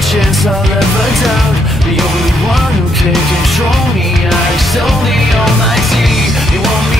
chance I'll ever doubt The only one who can control me I extol the almighty You want me